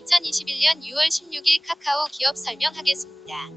2021년 6월 16일 카카오 기업 설명하겠습니다.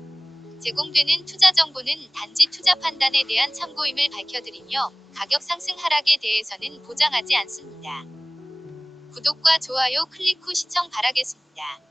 제공되는 투자 정보는 단지 투자 판단에 대한 참고임을 밝혀드리며 가격 상승 하락에 대해서는 보장하지 않습니다. 구독과 좋아요 클릭 후 시청 바라겠습니다.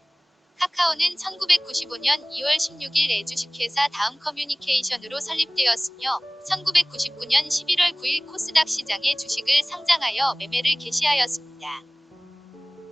카카오는 1995년 2월 16일 에 주식회사 다음 커뮤니케이션으로 설립되었으며 1999년 11월 9일 코스닥 시장에 주식을 상장하여 매매를 개시하였습니다.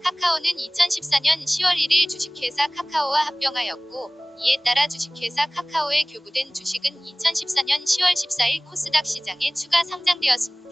카카오는 2014년 10월 1일 주식회사 카카오와 합병하였고 이에 따라 주식회사 카카오에 교부된 주식은 2014년 10월 14일 코스닥 시장에 추가 상장되었습니다.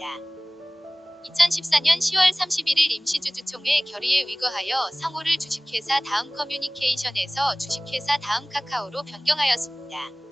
2014년 10월 31일 임시주주총회 결의에 위거하여 상호를 주식회사 다음 커뮤니케이션에서 주식회사 다음 카카오로 변경하였습니다.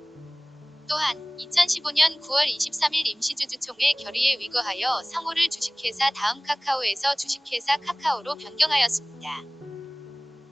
또한 2015년 9월 23일 임시주주총회 결의에 위거하여 상호를 주식회사 다음 카카오에서 주식회사 카카오로 변경하였습니다.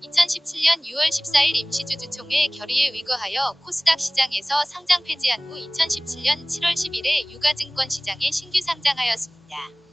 2017년 6월 14일 임시주주총회 결의에 위거하여 코스닥 시장에서 상장 폐지한 후 2017년 7월 10일에 유가증권 시장에 신규 상장하였습니다.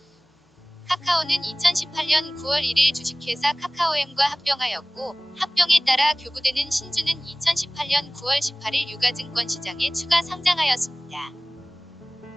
카카오는 2018년 9월 1일 주식회사 카카오엠과 합병하였고 합병에 따라 교부되는 신주는 2018년 9월 18일 유가증권 시장에 추가 상장하였습니다.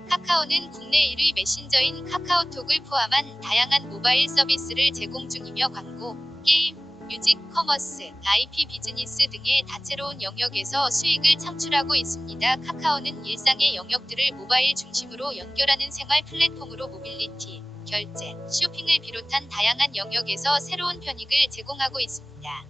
카카오는 국내 1위 메신저인 카카오톡을 포함한 다양한 모바일 서비스를 제공 중이며 광고, 게임, 뮤직, 커머스, IP 비즈니스 등의 다채로운 영역에서 수익을 창출하고 있습니다. 카카오는 일상의 영역들을 모바일 중심으로 연결하는 생활 플랫폼으로 모빌리티, 결제, 쇼핑을 비롯한 다양한 영역에서 새로운 편익을 제공하고 있습니다.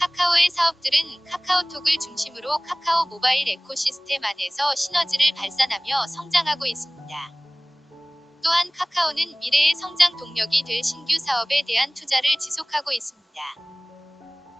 카카오의 사업들은 카카오톡을 중심으로 카카오 모바일 에코시스템 안에서 시너지를 발산하며 성장하고 있습니다. 또한 카카오는 미래의 성장 동력이 될 신규 사업에 대한 투자를 지속하고 있습니다.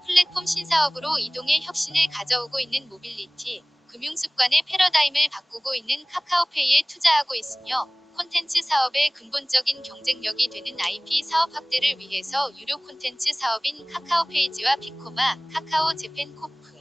플랫폼 신사업으로 이동의 혁신을 가져오고 있는 모빌리티, 금융 습관의 패러다임을 바꾸고 있는 카카오페이에 투자하고 있으며 콘텐츠 사업의 근본적인 경쟁력이 되는 IP 사업 확대를 위해서 유료 콘텐츠 사업인 카카오 페이지와 피코마, 카카오 재팬 코프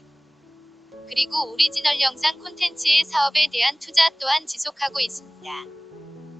그리고 오리지널 영상 콘텐츠의 사업에 대한 투자 또한 지속하고 있습니다.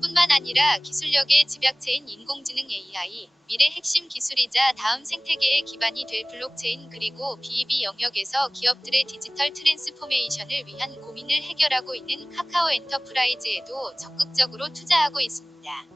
뿐만 아니라 기술력의 집약체인 인공지능 AI, 미래 핵심 기술이자 다음 생태계의 기반이 될 블록체인 그리고 B2B 영역에서 기업들의 디지털 트랜스포메이션을 위한 고민을 해결하고 있는 카카오 엔터프라이즈에도 적극적으로 투자하고 있습니다.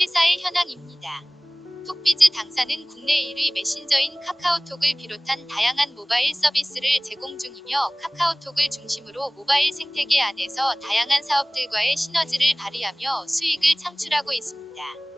회사의 현황입니다. 톡비즈 당사는 국내 1위 메신저인 카카오톡을 비롯한 다양한 모바일 서비스를 제공 중이며 카카오톡을 중심으로 모바일 생태계 안에서 다양한 사업들과의 시너지를 발휘하며 수익을 창출하고 있습니다.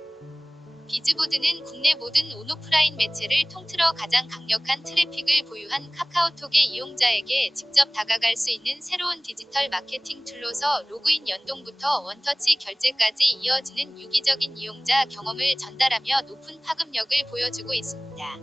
비즈보드는 국내 모든 온오프라인 매체를 통틀어 가장 강력한 트래픽을 보유한 카카오톡의 이용자에게 직접 다가갈 수 있는 새로운 디지털 마케팅 툴로서 로그인 연동부터 원터치 결제까지 이어지는 유기적인 이용자 경험을 전달하며 높은 파급력을 보여주고 있습니다.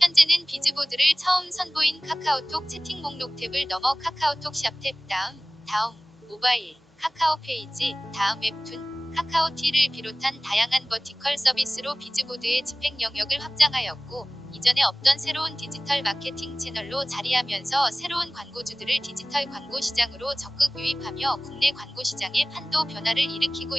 현재는 비즈보드를 처음 선보인 카카오톡 채팅 목록 탭을 넘어 카카오톡 샵 탭 다음, 다음, 모바일, 카카오 페이지, 다음 웹툰, 카카오티를 비롯한 다양한 버티컬 서비스로 비즈보드의 집행 영역을 확장하였고 이전에 없던 새로운 디지털 마케팅 채널로 자리하면서 새로운 광고주들을 디지털 광고 시장으로 적극 유입하며 국내 광고 시장의 판도 변화를 일으키고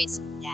있습니다.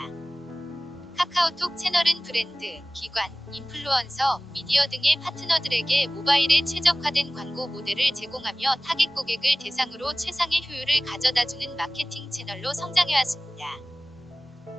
카카오톡 채널은 브랜드, 기관, 인플루언서, 미디어 등의 파트너들에게 모바일에 최적화된 광고 모델을 제공하며 타겟 고객을 대상으로 최상의 효율을 가져다주는 마케팅 채널로 성장해왔습니다.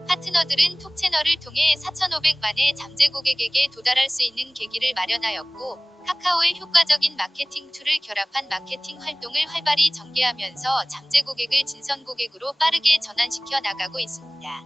파트너들은 톡 채널을 통해 4,500만의 잠재 고객에게 도달할 수 있는 계기를 마련하였고, 카카오의 효과적인 마케팅 툴을 결합한 마케팅 활동을 활발히 전개하면서 잠재 고객을 진선 고객으로 빠르게 전환시켜 나가고 있습니다.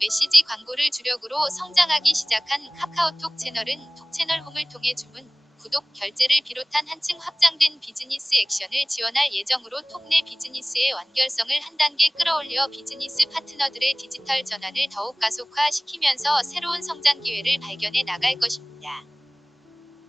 메시지 광고를 주력으로 성장하기 시작한 카카오톡 채널은 톡 채널 홈을 통해 주문, 구독, 결제를 비롯한 한층 확장된 비즈니스 액션을 지원할 예정으로 톡내 비즈니스의 완결성을 한 단계 끌어올려 비즈니스 파트너들의 디지털 전환을 더욱 가속화시키면서 새로운 성장 기회를 발견해 나갈 것입니다.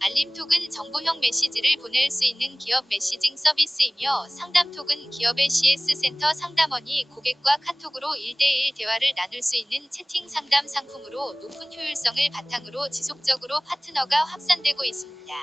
알림톡은 정보형 메시지를 보낼 수 있는 기업 메시징 서비스이며 상담톡은 기업의 CS 센터 상담원이 고객과 카톡으로 1대1 대화를 나눌 수 있는 채팅 상담 상품으로 높은 효율성을 바탕으로 지속적으로 파트너가 확산되고 있습니다.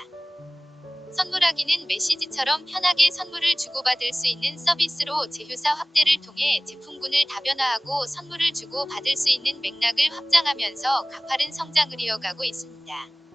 선물하기는 메시지처럼 편하게 선물을 주고받을 수 있는 서비스로 제휴사 확대를 통해 제품군을 다변화하고 선물을 주고 받을 수 있는 맥락을 확장하면서 가파른 성장을 이어가고 있습니다.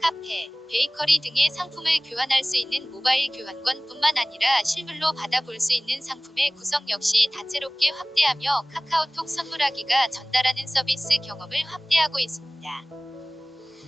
카페, 베이커리 등의 상품을 교환할 수 있는 모바일 교환권뿐만 아니라 실물로 받아볼 수 있는 상품의 구성 역시 다채롭게 확대하며 카카오톡 선물하기가 전달하는 서비스 경험을 확대하고 있습니다.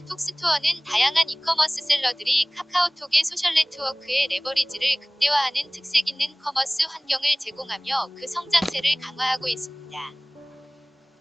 톡스토어는 다양한 이커머스 셀러들이 카카오톡의 소셜 네트워크의 레버리지를 극대화하는 특색 있는 커머스 환경을 제공하며 그 성장세를 강화하고 있습니다.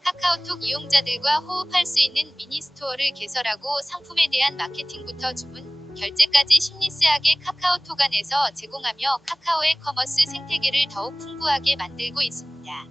카카오톡 이용자들과 호흡할 수 있는 미니 스토어를 개설하고 상품에 대한 마케팅부터 주문, 결제까지 심리스하게 카카오톡 안에서 제공하며 카카오의 커머스 생태계를 더욱 풍부하게 만들고 있습니다.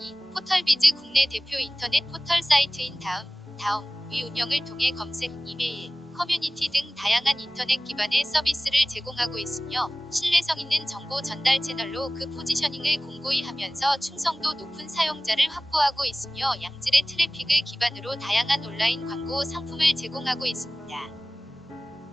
2. 포털비즈 국내 대표 인터넷 포털 사이트인 다음, 다음, 위 운영을 통해 검색, 이메일, 커뮤니티 등 다양한 인터넷 기반의 서비스를 제공하고 있으며 신뢰성 있는 정보 전달 채널로 그 포지셔닝을 공고히 하면서 충성도 높은 사용자를 확보하고 있으며 양질의 트래픽을 기반으로 다양한 온라인 광고 상품을 제공하고 있습니다.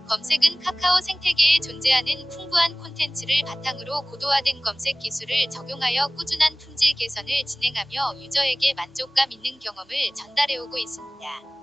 검색은 카카오 생태계에 존재하는 풍부한 콘텐츠를 바탕으로 고도화된 검색 기술을 적용하여 꾸준한 품질 개선을 진행하며 유저에게 만족감 있는 경험을 전달해오고 있습니다.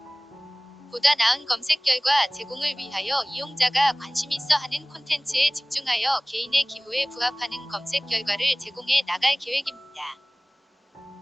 보다 나은 검색 결과 제공을 위하여 이용자가 관심 있어 하는 콘텐츠에 집중하여 개인의 기호에 부합하는 검색 결과를 제공해 나갈 계획입니다.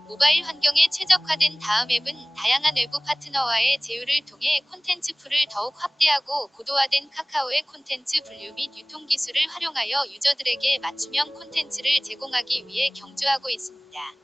모바일 환경에 최적화된 다음 앱은 다양한 외부 파트너와의 제휴를 통해 콘텐츠 풀을 더욱 확대하고 고도화된 카카오의 콘텐츠 분류 및 유통 기술을 활용하여 유저들에게 맞춤형 콘텐츠를 제공하기 위해 경주하고 있습니다.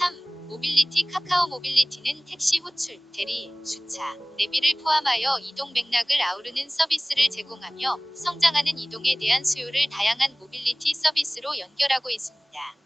3. 모빌리티 카카오 모빌리티는 택시 호출, 대리, 주차, 내비를 포함하여 이동 맥락을 아우르는 서비스를 제공하며 성장하는 이동에 대한 수요를 다양한 모빌리티 서비스로 연결하고 있습니다.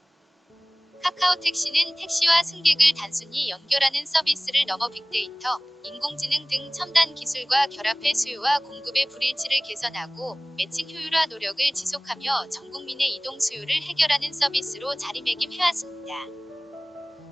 카카오 택시는 택시와 승객을 단순히 연결하는 서비스를 넘어 빅데이터, 인공지능 등 첨단 기술과 결합해 수요와 공급의 불일치를 개선하고 매칭 효율화 노력을 지속하며 전 국민의 이동 수요를 해결하는 서비스로 자리매김해왔습니다.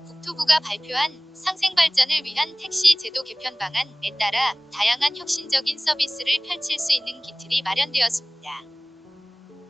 국토부가 발표한 상생 발전을 위한 택시 제도 개편 방안에 따라 다양한 혁신적인 서비스를 펼칠 수 있는 기틀이 마련되었습니다.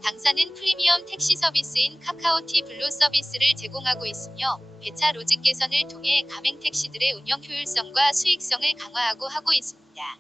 당사는 프리미엄 택시 서비스인 카카오티 블루 서비스를 제공하고 있으며 배차 로직 개선을 통해 가맹 택시들의 운영 효율성과 수익성을 강화하고 하고 있습니다.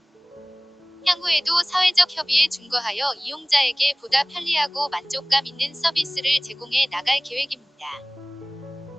향후에도 사회적 협의에 준거하여 이용자에게 보다 편리하고 만족감 있는 서비스를 제공해 나갈 계획입니다.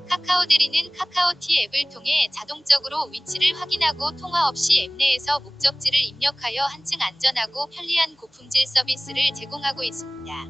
카카오 대리는 카카오티 앱을 통해 자동적으로 위치를 확인하고 통화 없이 앱 내에서 목적지를 입력하여 한층 안전하고 편리한 고품질 서비스를 제공하고 있습니다.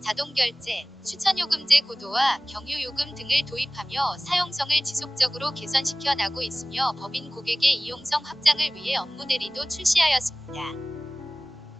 자동 결제, 추천 요금제 고도화, 경유 요금 등을 도입하며 사용성을 지속적으로 개선시켜 나고 있으며 법인 고객의 이용성 확장을 위해 업무 대리도 출시하였습니다.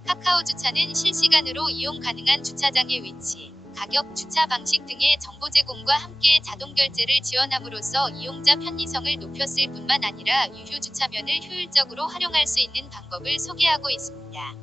카카오 주차는 실시간으로 이용 가능한 주차장의 위치, 가격, 주차 방식 등의 정보 제공과 함께 자동 결제를 지원함으로써 이용자 편리성을 높였을 뿐만 아니라 유휴 주차면을 효율적으로 활용할 수 있는 방법을 소개하고 있습니다.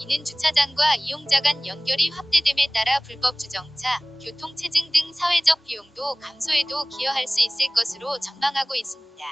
이는 주차장과 이용자 간 연결이 확대됨에 따라 불법 주정차, 교통 체증 등 사회적 비용도 감소에도 기여할 수 있을 것으로 전망하고 있습니다.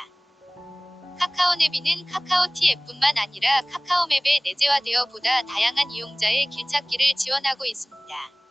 카카오네비는 카카오티 앱뿐만 아니라 카카오 맵에 내재화되어 보다 다양한 이용자의 길찾기를 지원하고 있습니다.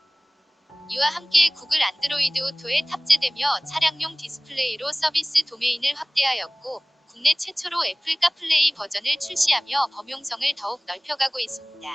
이와 함께 구글 안드로이드 오토에 탑재되며 차량용 디스플레이로 서비스 도메인을 확대하였고 국내 최초로 애플 카플레이 버전을 출시하며 범용성을 더욱 넓혀가고 있습니다.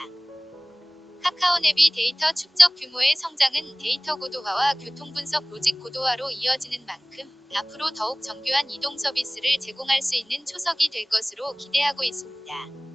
카카오네비 데이터 축적 규모의 성장은 데이터 고도화와 교통 분석 로직 고도화로 이어지는 만큼 앞으로 더욱 정교한 이동 서비스를 제공할 수 있는 초석이 될 것으로 기대하고 있습니다.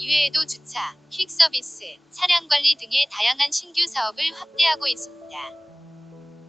이외에도 주차, 퀵 서비스, 차량 관리 등의 다양한 신규 사업을 확대하고 있습니다.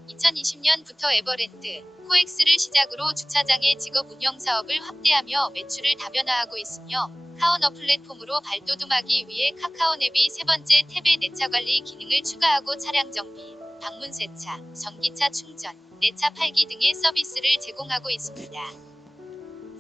2020년부터 에버랜드, 코엑스를 시작으로 주차장의 직업 운영 사업을 확대하며 매출을 다변화하고 있으며 카오너 플랫폼으로 발돋움하기 위해 카카오냅이 세 번째 탭의 내차 관리 기능을 추가하고 차량 정비, 방문 세차, 전기차 충전, 내차 팔기 등의 서비스를 제공하고 있습니다.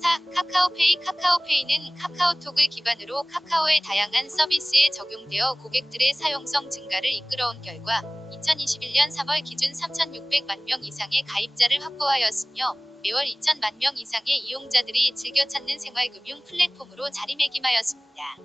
4. 카카오페이 카카오페이는 카카오톡을 기반으로 카카오의 다양한 서비스에 적용되어 고객들의 사용성 증가를 이끌어온 결과 2021년 3월 기준 3,600만 명 이상의 가입자를 확보하였으며 매월 2천만 명 이상의 이용자들이 즐겨 찾는 생활금융 플랫폼으로 자리매김하였습니다.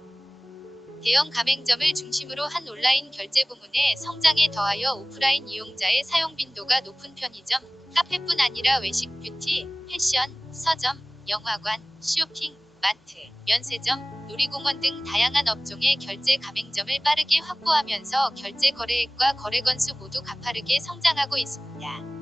대형 가맹점을 중심으로 한 온라인 결제 부문의 성장에 더하여 오프라인 이용자의 사용 빈도가 높은 편의점, 카페뿐 아니라 외식, 뷰티, 패션, 서점, 영화관, 쇼핑, 마트, 면세점, 놀이공원 등 다양한 업종의 결제 가맹점을 빠르게 확보하면서 결제 거래액과 거래 건수 모두 가파르게 성장하고 있습니다.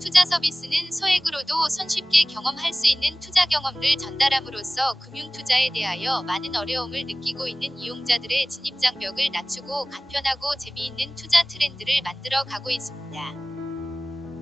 투자 서비스는 소액으로도 손쉽게 경험할 수 있는 투자 경험을 전달함으로써 금융 투자에 대하여 많은 어려움을 느끼고 있는 이용자들의 진입 장벽을 낮추고 간편하고 재미있는 투자 트렌드를 만들어 가고 있습니다.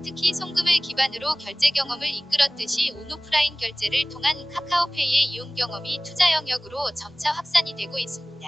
특히 송금을 기반으로 결제 경험을 이끌었듯이 온오프라인 결제를 통한 카카오페이의 이용 경험이 투자 영역으로 점차 확산이 되고 있습니다.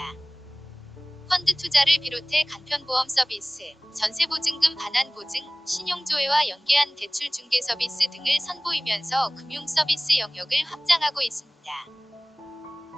펀드 투자를 비롯해 간편보험 서비스, 전세보증금 반환 보증, 신용조회와 연계한 대출 중개 서비스 등을 선보이면서 금융 서비스 영역을 확장하고 있습니다.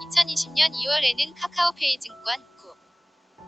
2020년 2월에는 카카오페이 증권, 구,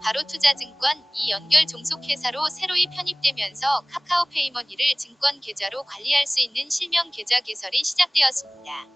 바로투자증권, 이 연결 종속회사로 새로이 편입되면서 카카오페이 머니를 증권 계좌로 관리할 수 있는 실명 계좌 개설이 시작되었습니다.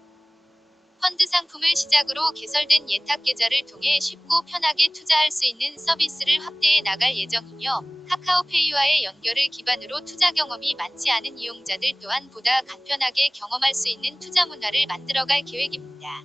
펀드 상품을 시작으로 개설된 예탁 계좌를 통해 쉽고 편하게 투자할 수 있는 서비스를 확대해 나갈 예정이며 카카오페이와의 연결을 기반으로 투자 경험이 많지 않은 이용자들 또한 보다 간편하게 경험할 수 있는 투자 문화를 만들어갈 계획입니다.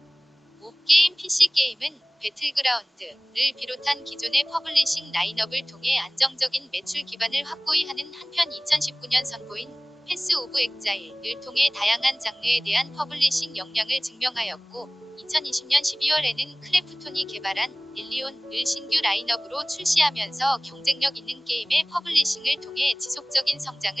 5게임 PC게임은 배틀그라운드를 비롯한 기존의 퍼블리싱 라인업을 통해 안정적인 매출 기반을 확고히 하는 한편 2019년 선보인 패스 오브 엑자일을 통해 다양한 장르에 대한 퍼블리싱 역량을 증명하였고 2020년 12월에는 크래프톤이 개발한 일리온을 신규 라인업으로 출시하면서 경쟁력 있는 게임의 퍼블리싱을 통해 지속적인 성장을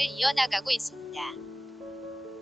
이어나가고 있습니다.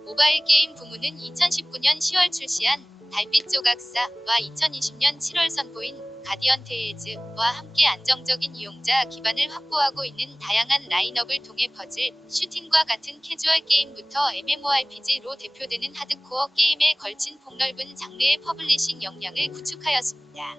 모바일 게임 부문은 2019년 10월 출시한 달빛 조각사와 2020년 7월 선보인 가디언 테일즈와 함께 안정적인 이용자 기반을 확보하고 있는 다양한 라인업을 통해 퍼즐, 슈팅과 같은 캐주얼 게임부터 MMORPG로 대표되는 하드코어 게임에 걸친 폭넓은 장르의 퍼블리싱 역량을 구축하였습니다.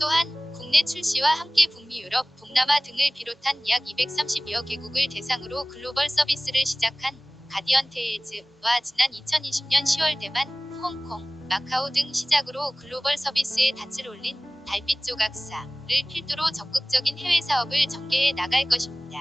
또한 국내 출시와 함께 북미 유럽, 동남아 등을 비롯한 약 230여 개국을 대상으로 글로벌 서비스를 시작한 가디언 테일즈와 지난 2020년 10월 대만, 홍콩, 마카오 등 시작으로 글로벌 서비스에 닻을 올린 달빛 조각사를 필두로 적극적인 해외 사업을 전개해 나갈 것입니다.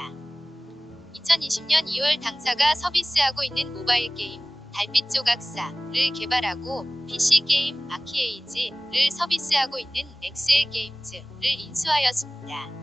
2020년 2월 당사가 서비스하고 있는 모바일 게임 달빛 조각사를 개발하고 PC 게임 아키에이지를 서비스하고 있는 엑셀 게임즈를 인수하였습니다.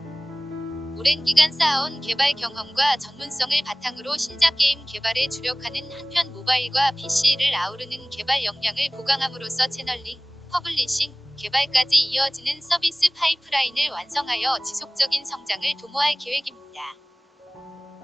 오랜 기간 쌓아온 개발 경험과 전문성을 바탕으로 신작 게임 개발에 주력하는 한편 모바일과 PC를 아우르는 개발 역량을 보강함으로써 채널링, 퍼블리싱, 개발까지 이어지는 서비스 파이프라인을 완성하여 지속적인 성장을 도모할 계획입니다.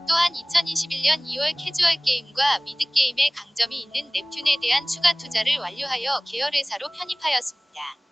또한 2021년 2월 캐주얼 게임과 미드 게임의 강점이 있는 넵튠에 대한 추가 투자를 완료하여 계열회사로 편입하였습니다.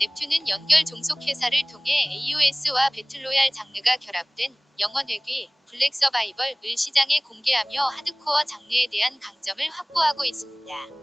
넵튠은 연결 종속 회사를 통해 AOS와 배틀로얄 장르가 결합된 영원회귀, 블랙 서바이벌을 시장에 공개하며 하드코어 장르에 대한 강점을 확보하고 있습니다.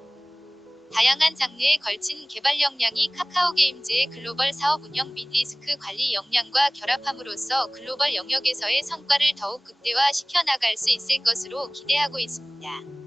다양한 장르에 걸친 개발 역량이 카카오 게임즈의 글로벌 사업 운영 및 리스크 관리 역량과 결합함으로써 글로벌 영역에서의 성과를 더욱 극대화시켜 나갈 수 있을 것으로 기대하고 있습니다.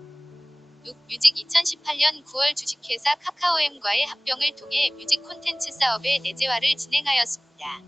6. 뮤직 2018년 9월 주식회사 카카오엠과의 합병을 통해 뮤직 콘텐츠 사업의 내재화를 진행하였습니다.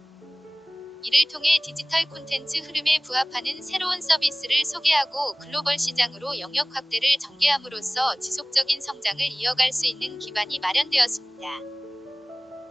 이를 통해 디지털 콘텐츠 흐름에 부합하는 새로운 서비스를 소개하고 글로벌 시장으로 영역 확대를 전개함으로써 지속적인 성장을 이어갈 수 있는 기반이 마련되었습니다.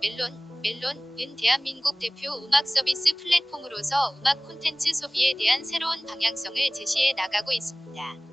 멜론, 멜론은 대한민국 대표 음악 서비스 플랫폼으로서 음악 콘텐츠 소비에 대한 새로운 방향성을 제시해 나가고 있습니다.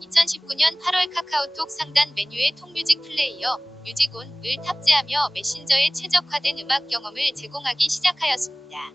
2019년 8월 카카오톡 상단 메뉴의 톡뮤직 플레이어 뮤직온을 탑재하며 메신저에 최적화된 음악 경험을 제공하기 시작하였습니다.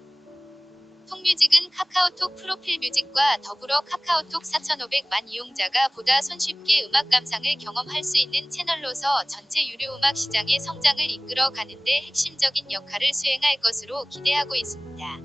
톡뮤직은 카카오톡 프로필 뮤직과 더불어 카카오톡 4,500만 이용자가 보다 손쉽게 음악 감상을 경험할 수 있는 채널로서 전체 유료 음악 시장의 성장을 이끌어 가는데 핵심적인 역할을 수행할 것으로 기대하고 있습니다.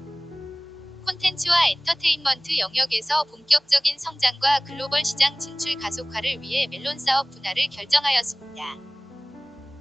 콘텐츠와 엔터테인먼트 영역에서 본격적인 성장과 글로벌 시장 진출 가속화를 위해 멜론 사업 분할을 결정하였습니다.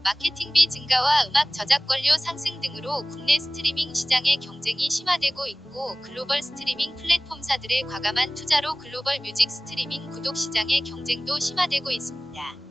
마케팅비 증가와 음악 저작권료 상승 등으로 국내 스트리밍 시장의 경쟁이 심화되고 있고 글로벌 스트리밍 플랫폼사들의 과감한 투자로 글로벌 뮤직 스트리밍 구독 시장의 경쟁도 심화되고 있습니다.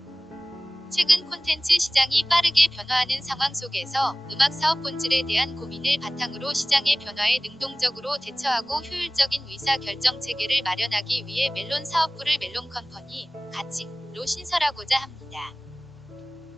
최근 콘텐츠 시장이 빠르게 변화하는 상황 속에서 음악 사업 본질에 대한 고민을 바탕으로 시장의 변화에 능동적으로 대처하고 효율적인 의사 결정 체계를 마련하기 위해 멜론 사업부를 멜론 컴퍼니 가칭로 신설하고자 합니다.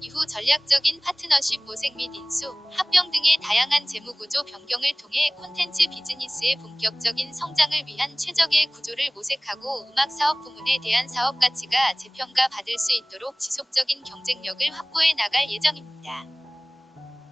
이후 전략적인 파트너십 모색 및 인수, 합병 등의 다양한 재무구조 변경을 통해 콘텐츠 비즈니스의 본격적인 성장을 위한 최적의 구조를 모색하고 음악 사업 부문에 대한 사업 가치가 재평가 받을 수 있도록 지속적인 경쟁력을 확보해 나갈 예정입니다.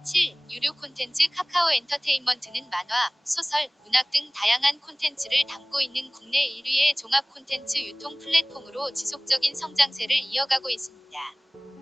7. 유료 콘텐츠 카카오 엔터테인먼트는 만화, 소설, 문학 등 다양한 콘텐츠를 담고 있는 국내 1위의 종합 콘텐츠 유통 플랫폼으로 지속적인 성장세를 이어가고 있습니다.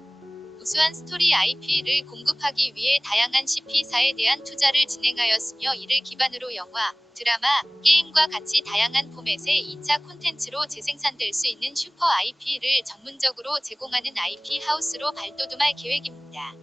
우수한 스토리 IP를 공급하기 위해 다양한 CP사에 대한 투자를 진행하였으며 이를 기반으로 영화, 드라마, 게임과 같이 다양한 포맷의 2차 콘텐츠로 재생산될 수 있는 슈퍼 IP를 전문적으로 제공하는 IP 하우스로 발돋움할 계획입니다.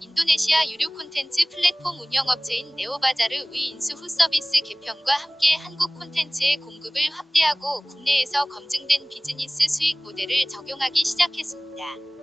인도네시아 유료 콘텐츠 플랫폼 운영업체인 네오바자르의 인수 후 서비스 개편과 함께 한국 콘텐츠의 공급을 확대하고 국내에서 검증된 비즈니스 수익 모델을 적용하기 시작했습니다.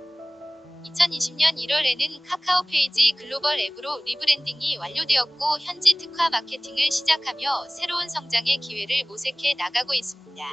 2020년 1월에는 카카오 페이지 글로벌 앱으로 리브랜딩이 완료되었고 현지 특화 마케팅을 시작하며 새로운 성장의 기회를 모색해 나가고 있습니다.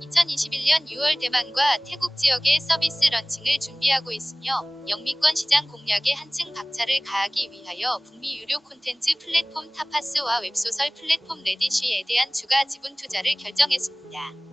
2021년 6월 대만과 태국 지역의 서비스 런칭을 준비하고 있으며 영미권 시장 공략에 한층 박차를 가하기 위하여 북미 유료 콘텐츠 플랫폼 타파스와 웹소설 플랫폼 레디쉬에 대한 추가 지분 투자를 결정했습니다.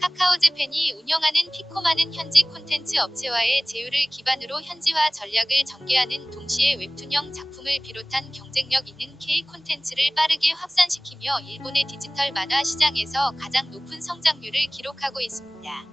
카카오재팬이 운영하는 피코마는 현지 콘텐츠 업체와의 제휴를 기반으로 현지화 전략을 전개하는 동시에 웹툰형 작품을 비롯한 경쟁력 있는 K 콘텐츠를 빠르게 확산시키며 일본의 디지털 만화 시장에서 가장 높은 성장률을 기록하고 있습니다.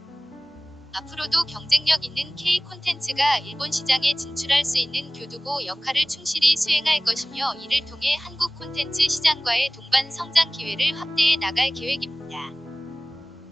앞으로도 경쟁력 있는 K 콘텐츠가 일본 시장에 진출할 수 있는 교두보 역할을 충실히 수행할 것이며 이를 통해 한국 콘텐츠 시장과의 동반 성장 기회를 확대해 나갈 계획입니다.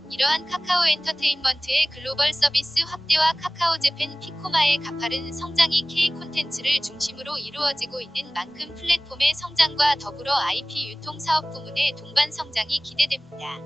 이러한 카카오 엔터테인먼트의 글로벌 서비스 확대와 카카오 재팬 피코마의 가파른 성장이 K 콘텐츠를 중심으로 이루어지고 있는 만큼 플랫폼의 성장과 더불어 IP 유통 사업 부문의 동반 성장이 기대됩니다.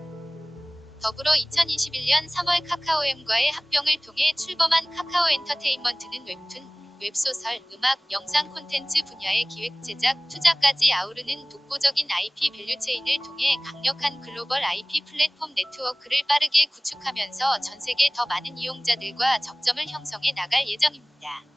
더불어 2021년 3월 카카오엠과의 합병을 통해 출범한 카카오 엔터테인먼트는 웹툰, 웹소설, 음악, 영상 콘텐츠 분야의 기획, 제작, 투자까지 아우르는 독보적인 IP 밸류체인을 통해 강력한 글로벌 IP 플랫폼 네트워크를 빠르게 구축하면서 전 세계 더 많은 이용자들과 접점을 형성해 나갈 예정입니다.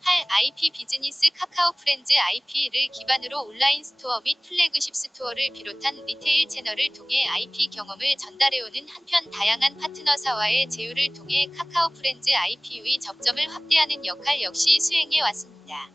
할 IP 비즈니스 카카오 프렌즈 IP를 기반으로 온라인 스토어 및 플래그십 스토어를 비롯한 리테일 채널을 통해 IP 경험을 전달해오는 한편 다양한 파트너사와의 제휴를 통해 카카오 프렌즈 IP의 접점을 확대하는 역할 역시 수행해 왔습니다.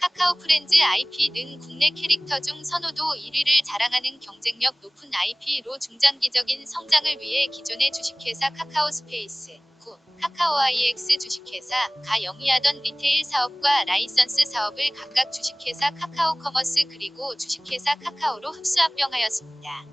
카카오 프렌즈 IP는 국내 캐릭터 중 선호도 1위를 자랑하는 경쟁력 높은 IP로 중장기적인 성장을 위해 기존의 주식회사 카카오 스페이스, 구, 카카오 IX 주식회사, 가 영위하던 리테일 사업과 라이선스 사업을 각각 주식회사 카카오 커머스 그리고 주식회사 카카오로 흡수 합병하였습니다.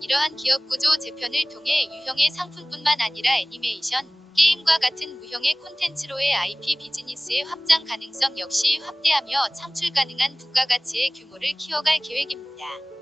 이러한 기업 구조 재편을 통해 유형의 상품뿐만 아니라 애니메이션, 게임과 같은 무형의 콘텐츠로의 IP 비즈니스의 확장 가능성 역시 확대하며 창출 가능한 부가가치의 규모를 키워갈 계획입니다.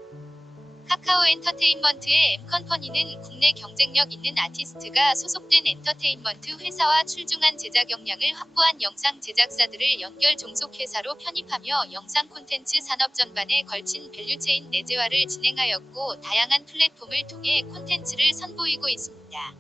카카오 엔터테인먼트의 M컴퍼니는 국내 경쟁력 있는 아티스트가 소속된 엔터테인먼트 회사와 출중한 제작 역량을 확보한 영상 제작사들을 연결 종속 회사로 편입하며 영상 콘텐츠 산업 전반에 걸친 밸류체인 내재화를 진행하였고 다양한 플랫폼을 통해 콘텐츠를 선보이고 있습니다.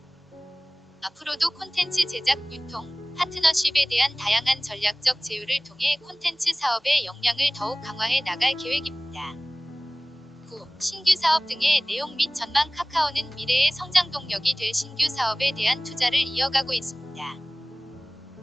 앞으로도 콘텐츠 제작, 유통, 파트너십에 대한 다양한 전략적 제휴를 통해 콘텐츠 사업의 역량을 더욱 강화해 나갈 계획입니다. 9. 신규 사업 등의 내용 및 전망 카카오는 미래의 성장 동력이 될 신규 사업에 대한 투자를 이어가고 있습니다.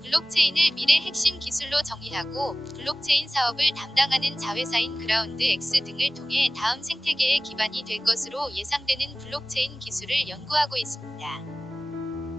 블록체인을 미래 핵심 기술로 정의하고 블록체인 사업을 담당하는 자회사인 그라운드 X 등을 통해 다음 생태계의 기반이 될 것으로 예상되는 블록체인 기술을 연구하고 있습니다.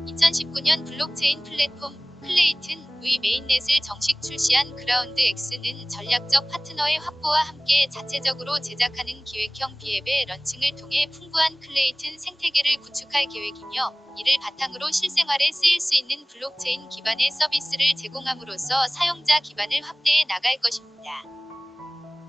2019년 블록체인 플랫폼 클레이튼의 메인넷을 정식 출시한 그라운드 X는 전략적 파트너의 확보와 함께 자체적으로 제작하는 기획형 비앱의 런칭을 통해 풍부한 클레이튼 생태계를 구축할 계획이며 이를 바탕으로 실생활에 쓰일 수 있는 블록체인 기반의 서비스를 제공함으로써 사용자 기반을 확대해 나갈 것입니다.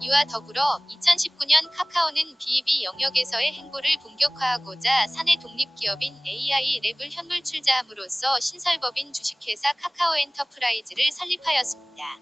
이와 더불어 2019년 카카오는 B2B 영역에서의 행보를 본격화하고자 사내 독립기업인 AI 랩을 현물 출자함으로써 신설법인 주식회사 카카오 엔터프라이즈를 설립하였습니다.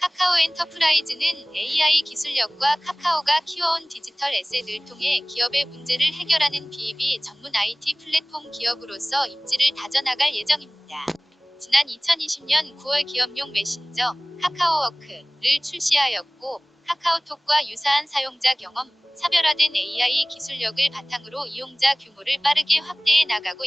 카카오 엔터프라이즈는 AI 기술력과 카카오가 키워온 디지털 에셋을 통해 기업의 문제를 해결하는 B2B 전문 IT 플랫폼 기업으로서 입지를 다져나갈 예정입니다. 지난 2020년 9월 기업용 메신저 카카오워크를 출시하였고 카카오톡과 유사한 사용자 경험, 차별화된 AI 기술력을 바탕으로 이용자 규모를 빠르게 확대해 나가고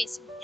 있습니다.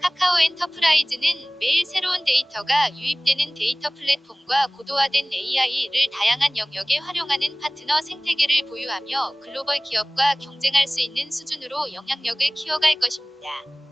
카카오 엔터프라이즈는 매일 새로운 데이터가 유입되는 데이터 플랫폼과 고도화된 AI를 다양한 영역에 활용하는 파트너 생태계를 보유하며 글로벌 기업과 경쟁할 수 있는 수준으로 영향력을 키워갈 것입니다.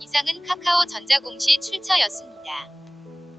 이상은 카카오 전자공시 출처였습니다.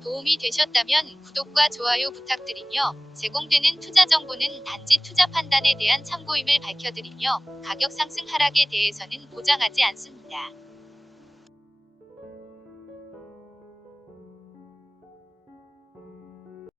도움이 되셨다면 구독과 좋아요 부탁드리며 제공되는 투자 정보는 단지 투자 판단에 대한 참고임을 밝혀드리며 가격 상승 하락에 대해서는 보장하지 않습니다.